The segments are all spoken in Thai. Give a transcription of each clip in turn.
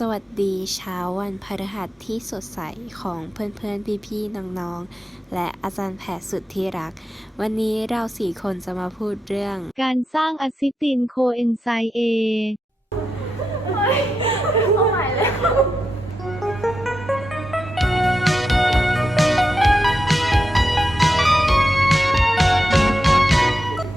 สวัสดีเช้าวันพฤหัสที่สดใสของเพื่อนๆ พี่ๆ น้องๆ และอาจารย์แพทย์สุดที่รัก วันนี้เราสี่คนจะมาพูดเรื่อง การสร้างอะซิตินโคเอนไซม์ A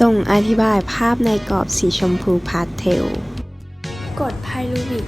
จงอธิบายภาพในกรอบสีชมพูพาสเทล กรดไพรูวิก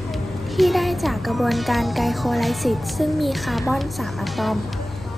ที่ได้จากกระบวนการไกลโคไลซิสซึ่งมีคาร์บอน3อะตอม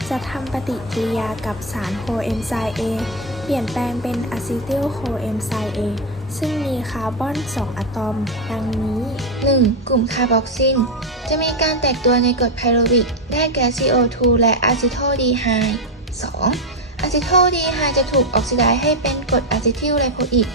จะทำปฏิกิริยากับสารโคเอนไซม์ A เปลี่ยนแปลงเป็นอะซิติลโคเอนไซม์ A ซึ่งมีคาร์บอน 2 อะตอม ดังนี้ 1. กลุ่มคาร์บอกซิน จะมีการแตกตัวในกรดไพโรวิก ได้แก่ CO2 และอะซิโทดีไฮด์ 2. อะซิโทดีไฮด์จะถูกออกซิไดซ์ให้เป็นกรดอะซิทิลไลโพอิก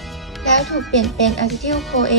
แล้วถูกเปลี่ยนเป็นอะซิทิลโคเอ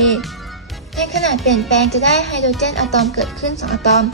ในขณะเปลี่ยนแปลงจะได้ไฮโดรเจนอะตอมเกิดขึ้น 2 อะตอม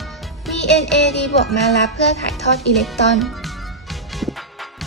มี NAD บวกมารับเพื่อถ่ายทอดอิเล็กตรอน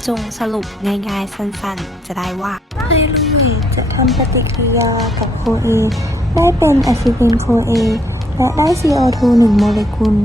จงสรุปง่ายๆสั้นๆ จะได้ว่าไพรูเวทจะทำปฏิกิริยากับโคเอได้เป็นอะซิติลโคเอและได้ CO2 1 โมเลกุล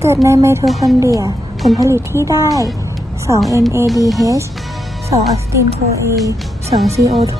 เกิดในไมโทคอนเดรีย ผลผลิตที่ได้ 2 NADH 2 อะซิติลโคเอ2 CO2